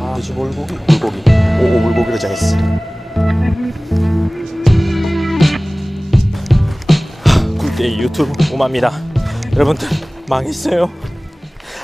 아, 지 물고기? 물고기. 오 오 물고기로 정했어. Good day 유튜브 오마입니다. 여러분들 망했어요.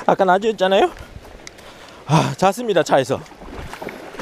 아까 낮에 했잖아요. 아 잤습니다 차에서.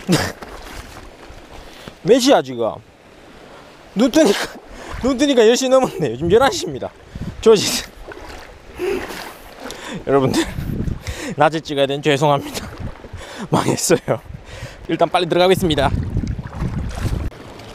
몇 시야 지금? 눈 뜨니까 눈 뜨니까 10시 넘었네. 요즘 11시입니다. 조지. 여러분들 낮에 찍어야 되는 죄송합니다. 망했어요. 일단 빨리 들어가겠습니다.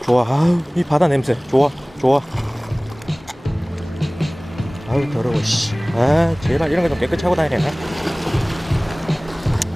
좋아, 아우, 이 바다 냄새 좋아, 좋아. 아우 더러워, 씨. 아 제발 이런 거 좀 깨끗이 하고 다니네.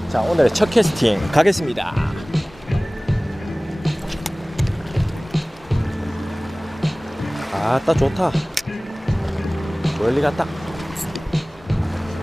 자 오늘의 첫 캐스팅 가겠습니다. 아따 좋다. 멀리 갔다.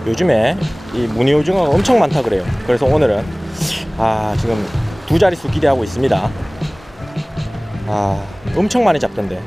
요즘에 이 무늬 오징어가 엄청 많다 그래요. 그래서 오늘은 아 지금 두 자릿수 기대하고 있습니다. 아 엄청 많이 잡던데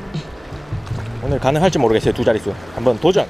오늘 가능할지 모르겠어요 두 자릿수 한번 도전.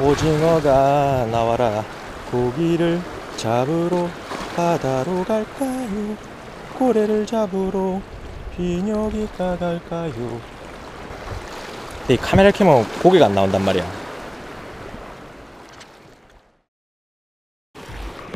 오징어가 나와라 고기를 잡으러 바다로 갈까요? 고래를 잡으러 비녀기가 갈까요? 이 카메라 켜면 고기가 안 나온단 말이야.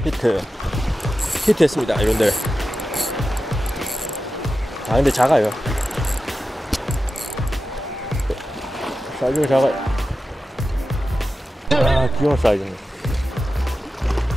히트 히트 했습니다 이분들 아 근데 작아요 사이즈가 작아요 아 귀여운 사이즈네.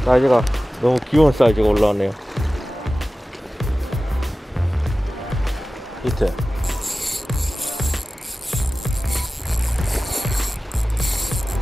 사이즈가 너무 귀여운 사이즈가 올라왔네요. 히트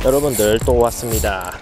여러분들 또 왔습니다.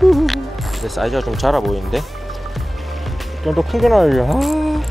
근데 사이즈가 좀 작아 보이는데? 좀더큰게 나와요 아.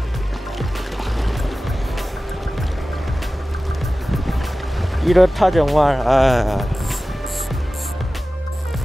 이렇다 정말. 아.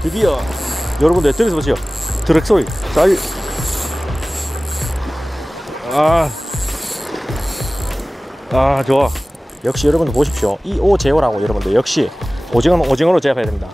드디어 여러분들 저기서 보세요 드랙 소리 사이 아. 아 좋아. 역시 여러분들 보십시오. 이 오 제어라고 여러분들 역시 오징어는 오징어로 제압해야 됩니다.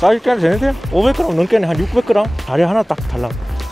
사이즈까지 되는데? 500g 넘겠네. 한 600g 다리 하나 딱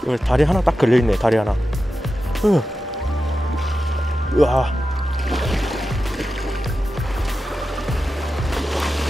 여기 다리 하나 딱 걸려있네 다리 하나. 으. 으아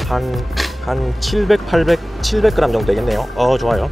한, 한 700, 800, 700g 정도 되겠네요. 어 좋아요.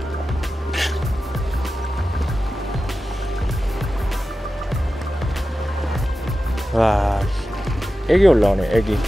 와 애기 올라오네 애기.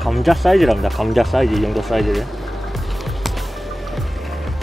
감자 사이즈랍니다 감자 사이즈 이 정도 사이즈를.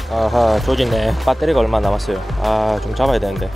아하 조진네. 배터리가 얼마 남았어요. 아 좀 잡아야 되는데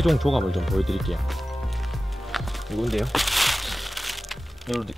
최종 조감을 좀 보여드릴게요. 이건데요? 여러분들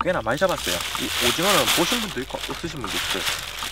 꽤나 많이 잡았어요. 이 오징어는 보신 분도 있고 없으신 분도 있어요.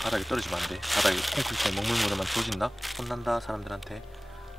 바닥에 떨어지면 안돼. 바닥에 콘크리트에 먹물물에만 조진다? 혼난다 사람들한테.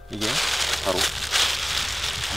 이게 바로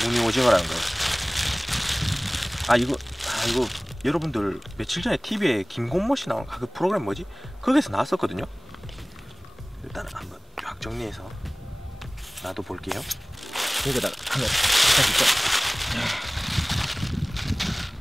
무늬 오징어라는 거예요. 아 이거 아 이거 여러분들 며칠 전에 TV에 김곤모 씨 나온 그 프로그램 뭐지? 거기서 나왔었거든요. 일단은 한번 쫙 정리해서 나도 볼게요 여기다가 하면 잡히죠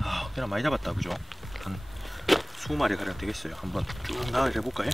아 꽤나 많이 잡았다 그죠? 한 20마리 가량 되겠어요. 한번 쭉 나를 해볼까요?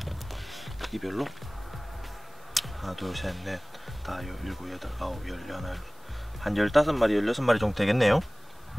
크기별로? 하나 둘 셋 넷 다섯 일곱 여덟 아홉 열 열하나 한 열다섯 마리 열여섯 마리 정도 되겠네요.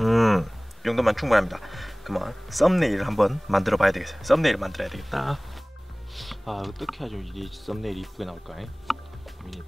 음, 이 정도만 충분합니다. 그러면 썸네일을 한번 만들어 봐야 되겠어요. 썸네일 만들어야 되겠다. 아 어떻게 하죠? 이 썸네일이 이쁘게 나올까 고민이다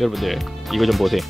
여러분들 이거 좀 보세요.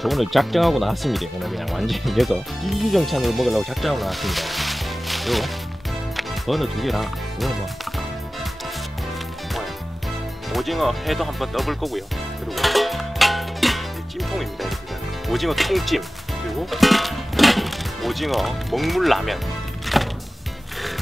저 오늘 작정하고 나왔습니다. 오늘 그냥 완전 여서 일주정찬으로 먹으려고 작정하고 나왔습니다. 요 버너 두 개랑 이거는 뭐? 오징어 회도 한번 떠볼 거고요. 그리고 이 찜통입니다. 여러분들. 오징어 통찜 그리고 오징어 먹물 라면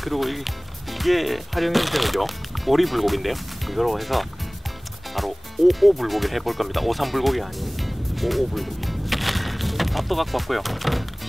그리고 이, 이게 활용해주는죠 오리 불고기인데요. 이거로 해서 바로 오오 불고기를 해볼 겁니다. 오삼 불고기가 아닌 오오 불고기. 밥도 갖고 왔고요.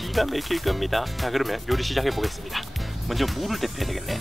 기가 막힐 겁니다. 자 그러면 요리 시작해 보겠습니다. 먼저 물을 데펴야 되겠네.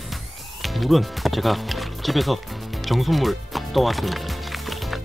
물은 제가 집에서 정수물 떠왔습니다.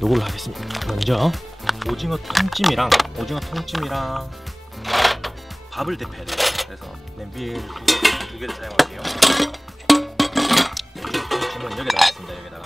요걸로 하겠습니다. 먼저 오징어 통찜이랑 오징어 통찜이랑 밥을 데펴야 돼요. 그래서 냄비에 두, 두 개를 사용할게요. 통찜은 여기다가 했습니다. 여기다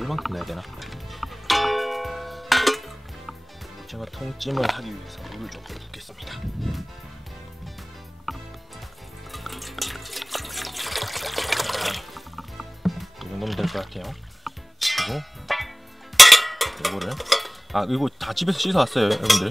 얼만큼 넣어야 되나? 오징어 통찜을 하기 위해서 물을 좀 붓겠습니다. 이 정도면 될 것 같아요. 그리고 요거를 아 이거 다 집에서 씻어 왔어요, 여러분들.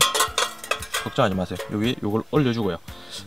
걱정하지 마세요. 여기 요걸 올려주고요.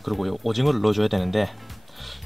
그리고 요 오징어를 넣어줘야 되는데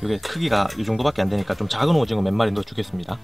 이게 크기가 이 정도밖에 안 되니까 좀 작은 오징어 몇 마리 넣어주겠습니다.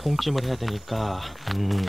통찜을 해야 되니까 음,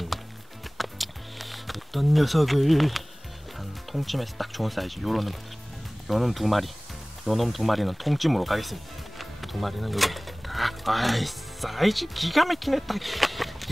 어떤 녀석을 한 통찜에서 딱 좋은 사이즈 요런 요놈 두 마리 요놈 두 마리는 통찜으로 가겠습니다. 두 마리는 딱 아이 사이즈 기가 막히네 딱.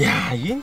야, 이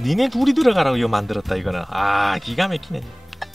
니네 둘이 들어가라고 이거 만들었다 이거는. 아, 기가 막히네.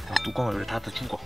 자, 뚜껑을 닫아 주고.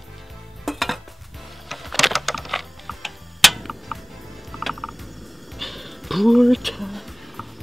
불타.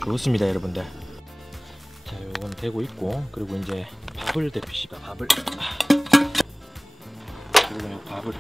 좋습니다, 여러분들. 자, 요건 되고 있고, 그리고 이제 밥을 데피시다. 밥을. 아. 그리고 요 밥을.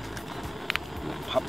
밥.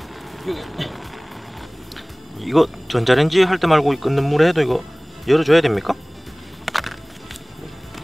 이거 전자레인지 할 때 말고 끓는 물에 해도 이거 열어줘야 됩니까?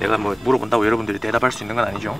내가 뭐 물어본다고 여러분들이 대답할 수 있는 건 아니죠?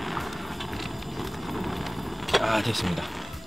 아 됐습니다.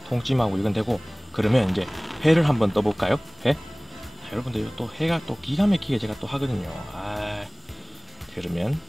통찜하고 이건 되고 그러면 이제 회를 한번 떠볼까요? 회? 자, 여러분들 이거 또 회가 또 기가 막히게 제가 또 하거든요. 아 그러면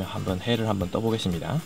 한번 회를 한번 떠보겠습니다.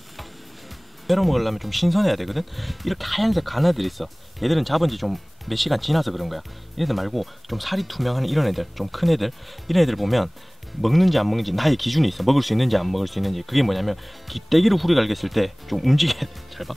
회로 먹으려면 좀 신선해야 되거든. 이렇게 하얀색 가나들이 있어. 얘들은 잡은 지 좀 몇 시간 지나서 그런 거야. 얘들 말고 좀 살이 투명한 이런 애들, 좀 큰 애들, 이런 애들 보면 먹는지 안 먹는지 나의 기준이 있어. 먹을 수 있는지 안 먹을 수 있는지. 그게 뭐냐면 기대기를 후리 갈겼을 때 좀 움직여야 돼. 잘 봐.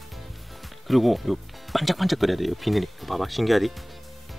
그리고 요 반짝반짝거려야 돼. 요 비늘이. 봐봐.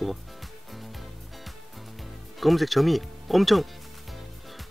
봐. 검은색 점이 엄청 요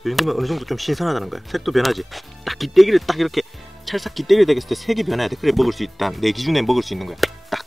정도면 어느 정도 좀 신선하다는 거야. 색도 변하지. 딱 기대기를 딱 이렇게 찰싹 기대기를 대겠을 때 색이 변해야 돼. 그래 먹을 수 있다. 내 기준에 먹을 수 있는 거야. 딱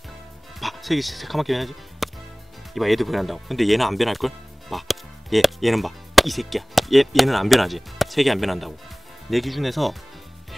봐. 색이 새카맣게 변하지. 이봐 얘도 변한다고. 근데 얘는 안 변할 걸. 봐. 얘 얘는 봐. 이 새끼야. 얘 얘는 안 변하지. 색이 안 변한다고. 내 기준에서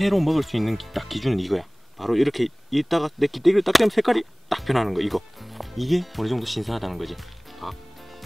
회로 먹을 수 있는 기- 딱 기준은 이거야. 바로 이렇게 있다가 내 기대기를 딱 대면 색깔이 딱 변하는 거. 이거. 이게 어느 정도 신선하다는 거지. 봐.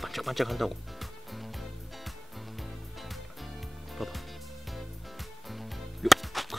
반짝반짝 한다고.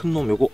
큰 놈 요거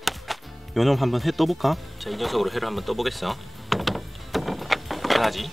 요놈 한번 해 떠볼까? 자 이 녀석으로 회를 한번 떠보겠어. 강아지.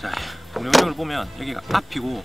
자 우리 요정을 보면 여기가 앞이고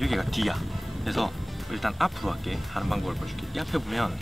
여기가 뒤야. 그래서 일단 앞으로 할게. 하는 방법을 보여줄게. 이 앞에 보면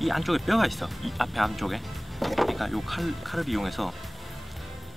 이 안쪽에 뼈가 있어. 이 앞에 안쪽에. 그러니까 요 칼, 칼을 이용해서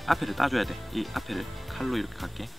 앞에를 따줘야 돼이 앞에를 칼로 이렇게 갈게.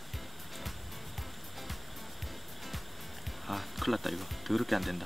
아 큰일 났다 이거. 더럽게 안 된다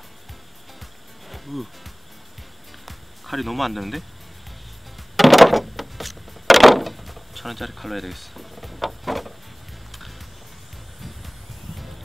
으. 칼이 너무 안 되는데? 천 원짜리 칼로 해야 되겠어.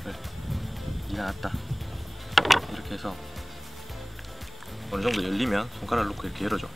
그래, 낫다. 이렇게 해서 어느 정도 열리면 손가락 놓고 이렇게 열어줘.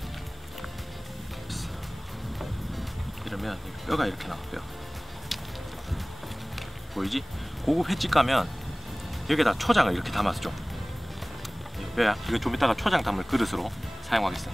이러면 뼈가 이렇게 나와 뼈. 보이지? 고급 횟집 가면 여기다 초장을 이렇게 담아서 줘. 이 뼈야. 이거 좀 이따가 초장 담을 그릇으로 사용하겠어요.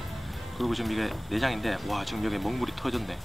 그리고 지금 이게 내장인데 와 지금 여기 먹물이 터졌네.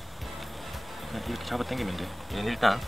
이렇게 잡아 당기면 돼. 얘는 일단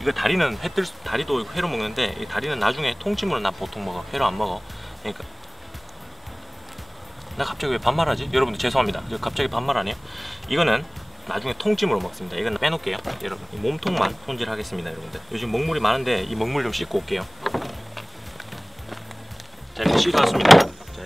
이거 다리는 회뜰 수- 다리도 회로 먹는데 이 다리는 나중에 통찜으로 나 보통 먹어. 회로 안 먹어. 그러니까 나 갑자기 왜 반말하지? 여러분들 죄송합니다. 저 갑자기 반말하네요. 이거는 나중에 통찜으로 먹습니다. 이건 빼놓을게요. 여러분 이 몸통만 손질하겠습니다, 여러분들. 요즘 먹물이 많은데 이 먹물 좀 씻고 올게요. 자 이렇게 씻어왔습니다. 자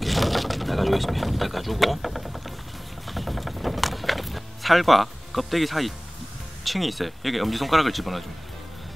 이거 닦아주겠습니다. 닦아주고 살과 껍데기 사이 층이 있어요. 여기 엄지 손가락을 집어넣어줍니다.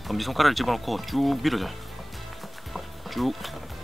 엄지 손가락을 집어넣고 쭉 밀어줘요. 쭉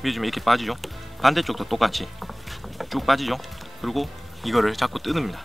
밀어주면 이렇게 빠지죠. 반대쪽도 똑같이 쭉 빠지죠. 그리고 이거를 자꾸 뜯습니다.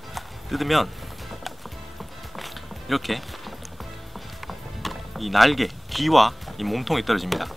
뜯으면 이렇게 이 날개, 귀와 이 몸통이 떨어집니다.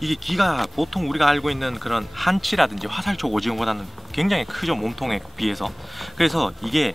이게 귀가 보통 우리가 알고 있는 그런 한치라든지 화살촉 오징어보다는 굉장히 크죠 몸통에 비해서. 그래서 이게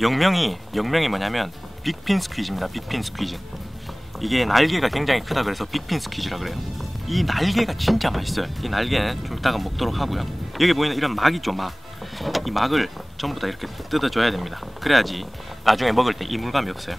영명이 영명이 뭐냐면 빅핀 스퀴즈입니다. 빅핀 스퀴즈. 이게 날개가 굉장히 크다 그래서 빅핀 스퀴즈라 그래요. 이 날개가 진짜 맛있어요. 이 날개는 좀 이따가 먹도록 하고요. 여기 보이는 이런 막 있죠 막. 이 막을 전부 다 이렇게 뜯어줘야 됩니다. 그래야지 나중에 먹을 때 이물감이 없어요.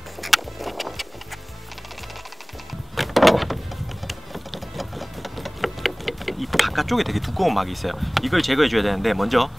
이 바깥쪽에 되게 두꺼운 막이 있어요. 이걸 제거해 줘야 되는데 먼저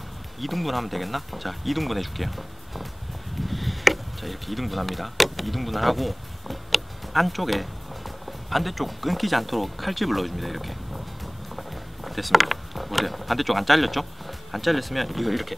2등분 하면 되겠나? 자, 2등분 해줄게요. 자, 이렇게 2등분 합니다. 2등분을 하고 안쪽에 반대쪽 끊기지 않도록 칼집을 넣어줍니다. 이렇게 됐습니다. 보세요. 반대쪽 안 잘렸죠? 안 잘렸으면 이걸 이렇게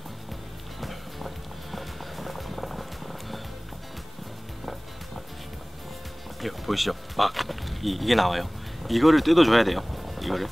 보이시죠? 막 이, 이게 나와요. 이거를 뜯어줘야 돼요. 이거를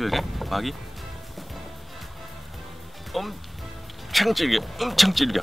보이죠 이게 막이? 엄청 질겨. 엄청 질겨.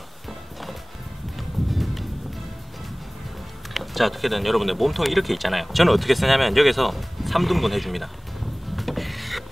자 어떻게든 여러분들 몸통이 이렇게 있잖아요. 저는 어떻게 쓰냐면 여기서 3등분 해줍니다.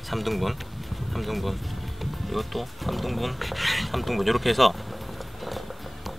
3등분 3등분. 이것도 3등분 3등분. 이렇게 해서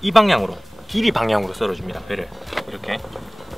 이 방향으로 길이 방향으로 썰어줍니다 배를. 이렇게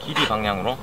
길이 방향으로.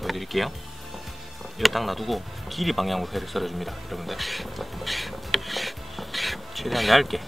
보여드릴게요 이거 딱 놔두고 길이 방향으로 회를 썰어줍니다 여러분들. 최대한 얇게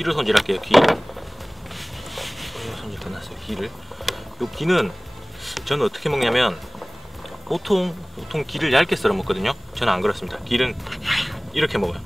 귀를 손질할게요 귀. 손질 끝났어요 귀를. 요 귀는 저는 어떻게 먹냐면 보통 보통 귀를 얇게 썰어 먹거든요. 저는 안 그렇습니다. 귀는 이렇게 먹어요.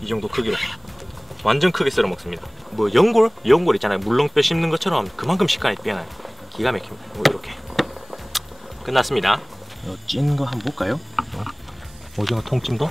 이 정도 크기로 완전 크게 썰어 먹습니다. 뭐 연골? 연골 있잖아요. 물렁뼈 씹는 것처럼 그만큼 식감이 뛰어나요. 기가 막힙니다. 뭐 이렇게. 끝났습니다. 찐 거 한번 볼까요? 오징어 통찜도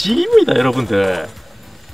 찜입니다 여러분들.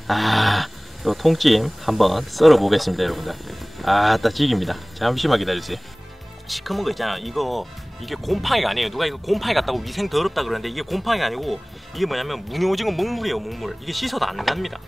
아, 요 통찜 한번 썰어 보겠습니다 여러분들. 아따 찌깁니다. 잠시만 기다려주세요. 시커먼 거 있잖아. 이거 이게 곰팡이가 아니에요. 누가 이거 곰팡이 같다고 위생 더럽다 그러는데 이게 곰팡이가 아니고 이게 뭐냐면 무늬오징어 먹물이에요 먹물. 이게 씻어도 안 갑니다.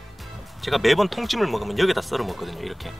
제가 매번 통찜을 먹으면 여기다 썰어 먹거든요 이렇게.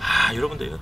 아 여러분들 이거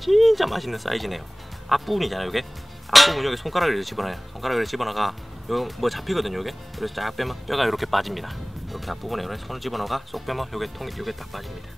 진짜 맛있는 사이즈네요. 앞부분이잖아요 이게. 앞부분 여기 손가락을 집어넣어요. 손가락을 집어넣어가 요뭐 잡히거든요 요게. 그래서 쫙 빼면 뼈가 이렇게 빠집니다. 이렇게 앞부분에 이렇게 손을 집어넣어가 쏙 빼면 요게 통이 요게 딱 빠집니다.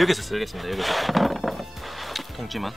여기서 쓸겠습니다 여기서. 통찜은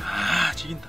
아 지긴다.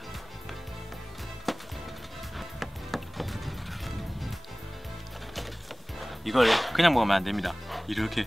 이걸 그냥 먹으면 안 됩니다. 이렇게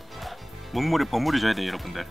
먹물에 버무려 줘야 돼요 여러분들.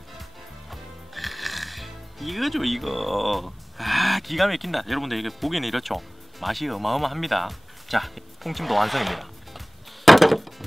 이거죠 이거. 아 기가 막힌다. 여러분들 이게 보기에는 이렇죠 맛이 어마어마합니다. 자 통찜도 완성입니다.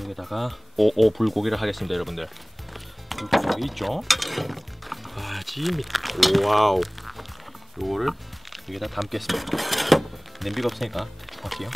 여기다가 오오 불고기를 하겠습니다 여러분들. 불고기 있죠? 아 지입니다 와우. 요거를 여기다 담겠습니다. 냄비가 없으니까 할게요.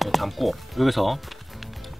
이거 담고 여기서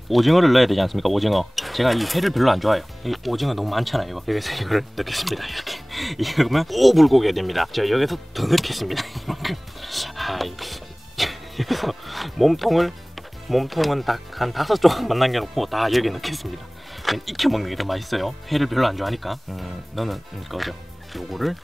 오징어를 넣어야 되지 않습니까? 오징어. 제가 이 회를 별로 안 좋아해요. 이 오징어 너무 많잖아요 이거. 여기서 이거를 넣겠습니다 이렇게. 이러면 오 불고기가 됩니다. 자 여기서 더 넣겠습니다 이만큼 아 이- 그래서 몸통을 몸통은 딱한 다섯 조각만 남겨놓고 다 여기에 넣겠습니다. 익혀 먹는 게 더 맛있어요. 회를 별로 안 좋아하니까. 음, 너는 음, 꺼져. 요거를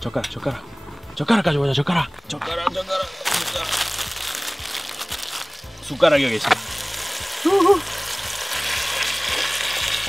젓가락, 젓가락, 젓가락 가져오자. 젓가락, 젓가락, 젓가락, 젓가락. 숟가락 여기. 우후.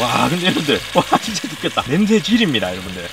와, 근데 여러분들, 와 진짜 죽겠다. 냄새 질입니다, 여러분들.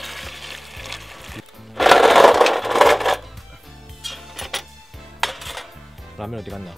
라면 어디 갔나?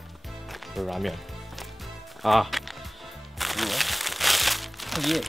그 라면. 아, 이거 이게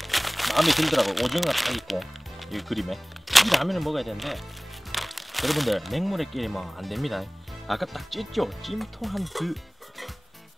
마음에 들더라고. 오징어가 딱 있고 이 그림에 이 라면을 먹어야 되는데 여러분들 맹물에 끼면 안 됩니다. 아까 딱 찢죠? 찜통한 그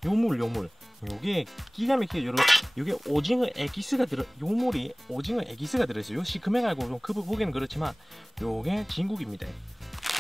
요물 요물. 요게 기가 막히게 여러 요게 오징어 에기스가 들어 요물이 오징어 에기스가 들어있어요. 요 시큼해가지고 좀 크게 보기는 그렇지만 요게 진국입니다.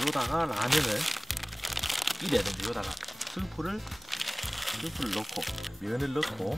요다가 라면을 끼려야 되는데 요다가 스프를 스프를 넣고 면을 넣고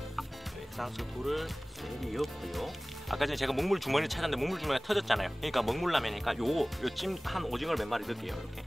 쌍스프를 세게 엮고요. 아까 전에 제가 먹물 주머니 찾았는데 먹물 주머니가 터졌잖아요. 그러니까 먹물 라면이니까 요요찜한 오징어를 몇 마리 넣을게요. 이렇게.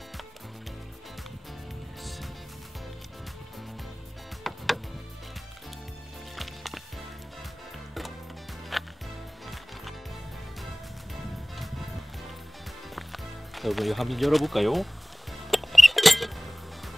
여러분 이거 한번 열어볼까요?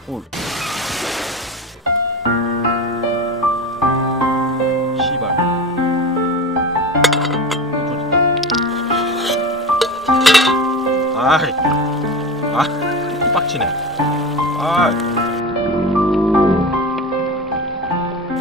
오.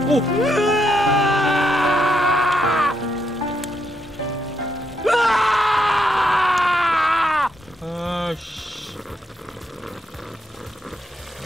오. 아씨.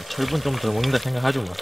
철분 좀 더 먹는다 생각하죠 뭐.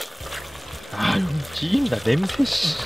아유 지긴다 냄새 씨.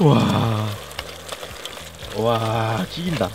와. 와 지긴다.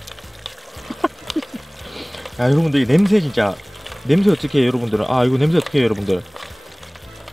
아 여러분들 이 냄새 진짜 냄새 어떻게 해요 여러분들은 아 이거 냄새 어떻게 해요 여러분들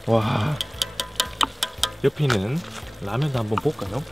와 옆에 있는 라면도 한번 볼까요?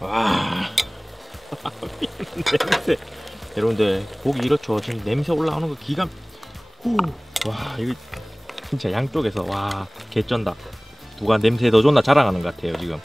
와. 냄새 여러분들 보기 이렇죠? 지금 냄새 올라오는 거 기가 후와 이거 진짜 양쪽에서 와 개쩐다. 누가 냄새 더 좋나 자랑하는 것 같아요 지금.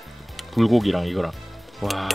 불고기랑 이거랑. 와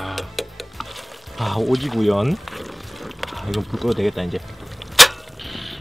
아 오지구연. 아, 이건 불 꺼도 되겠다 이제.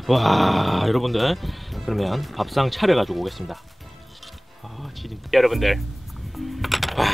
와 여러분들. 그러면 밥상 차려가지고 오겠습니다 아 지린 여러분들. 와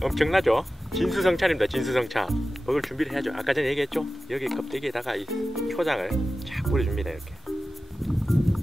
엄청나죠? 진수성찬입니다 진수성찬. 먹을 준비를 해야죠. 아까 전에 얘기했죠? 여기 껍데기에다가 이 초장을 쫙 뿌려줍니다 이렇게.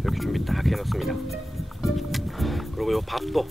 이렇게 준비 딱 해놓습니다. 그리고 요 밥도.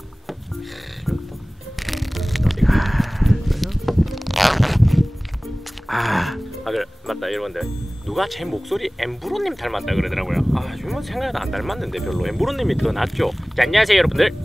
아, 아 그래. 맞다 여러분들. 누가 제 목소리 엠브로님 닮았다 그러더라고요. 아 정말 생각보다 안 닮았는데 별로. 엠브로님이 더 낫죠? 자 안녕하세요 여러분들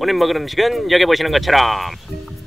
오늘 먹을 음식은 여기 보시는 것처럼.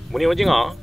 무늬 오징어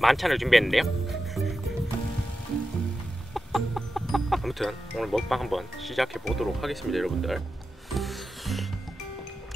만찬을 준비했는데요. 아무튼 오늘 먹방 한번 시작해 보도록 하겠습니다 여러분들.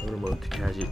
오늘 뭐 어떻게 해야지?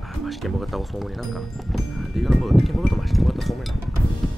아, 맛있게 먹었다고 소문이 날까? 아, 이거는 뭐 어떻게 먹어도 맛있게 먹었다 소문이 나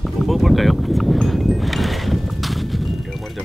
한번 먹어볼까요? 이거 먼저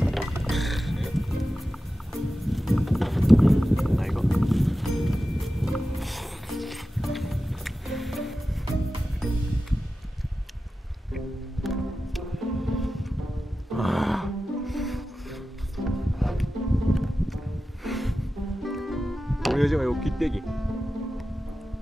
귀때기.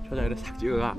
초장에를 싹 찍어가.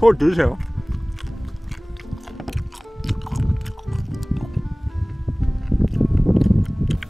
헐 드세요.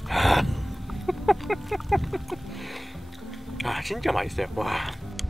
아 진짜 맛있어요. 와.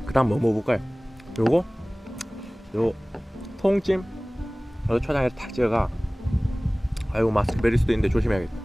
그 다음 뭐 먹어볼까요? 요거? 요 통찜. 요 초장에 탁 찍어가. 아이고 마스크 베릴 수도 있는데 조심해야겠다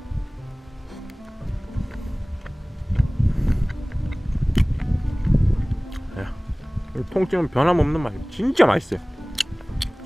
통찜은 변함없는 맛이 진짜 맛있어요.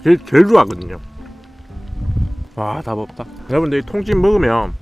제일, 제일 좋아하거든요. 와다 없다. 여러분들 이 통찜 먹으면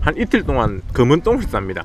한 이틀 동안 검은 똥을 쌉니다.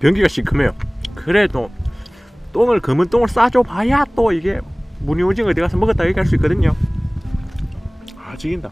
변기가 시큼해요. 그래도 똥을 검은 똥을 싸줘 봐야 또 이게 무늬 오징어 어디 가서 먹었다 얘기할 수 있거든요. 아 죽인다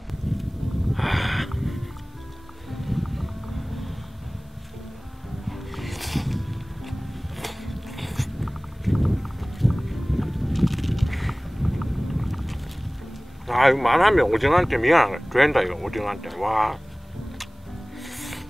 아 이거 만하면 오징어한테 미안 된다 이거 오징어한테 와.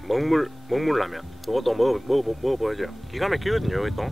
먹물 먹물 라면. 이것도 먹어 먹어 먹어 보여줘요 기가 막히거든요 또.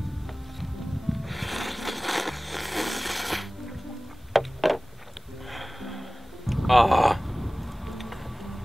아,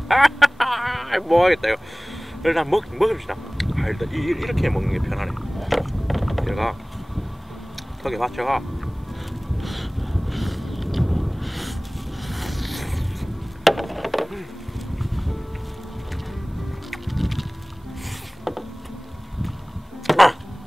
아, 뭐 하겠다 이거. 일단 먹 먹읍시다. 아 일단 이, 이렇게 먹는 게 편하네. 얘가 턱에 받쳐가.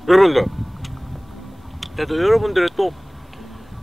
여러분들, 그래도 여러분들의 또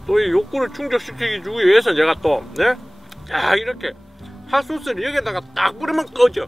또 이 욕구를 충족시키기 위해서 제가 또 네? 아 이렇게 핫소스를 여기다가 딱 뿌리면 꺼져.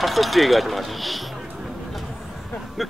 핫소스 얘기하지 마너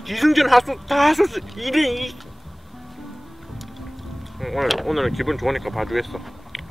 기승전 핫소스 다 핫소스 이래 이. 응, 오늘 오늘은 기분 좋으니까 봐주겠어.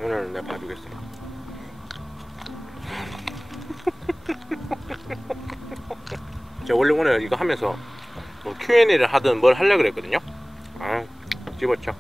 오늘은 내가 봐주겠어. 제가 원래 오늘 이거 하면서 뭐 Q&A를 하든 뭘 하려고 그랬거든요. 아 집어쳐.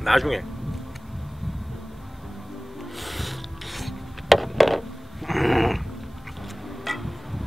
나중에.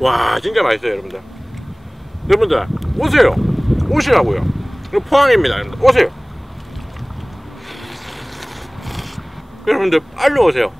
와 진짜 맛있어요 여러분들. 여러분들 오세요. 오시라고요. 포항입니다 여러분들. 오세요. 여러분들 빨리 오세요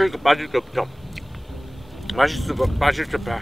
맛있게 빠질 게 없죠 맛있을 거 빠질 게 빠.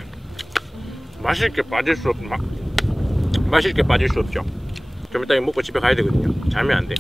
맛있게 빠질 수 없, 마, 맛있게 빠질 수 없죠. 좀 이따 먹고 집에 가야 되거든요. 자면 안 돼.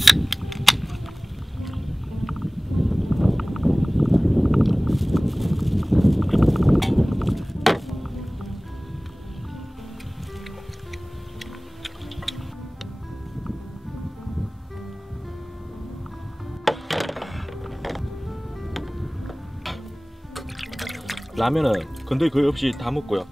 라면은 근데 거의 없이 다 먹고요.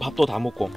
밥도 다 먹고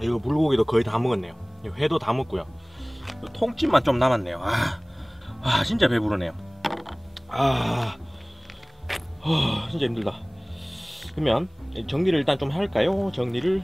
이거 물고기도 거의 다 먹었네요. 회도 다 먹고요. 통찜만 좀 남았네요. 아, 아 진짜 배부르네요. 아, 아 진짜 힘들다. 그러면 정리를 일단 좀 할까요? 정리를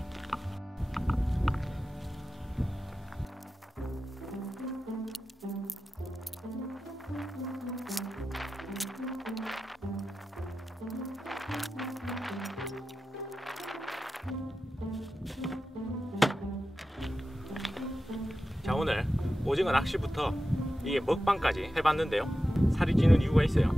오징어 낚시부터 이게 먹방까지 해봤는데요. 살이 찌는 이유가 있어요.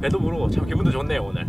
배도 부르고 참 기분도 좋네요 오늘.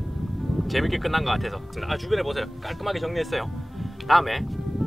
재밌게 끝난 것 같아서. 아 주변에 보세요. 깔끔하게 정리했어요. 다음에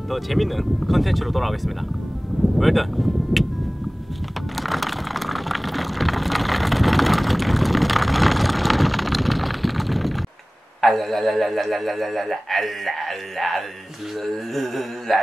더 재밌는 컨텐츠로 돌아오겠습니다. 웰던 알라라라라라라라라라라라라라라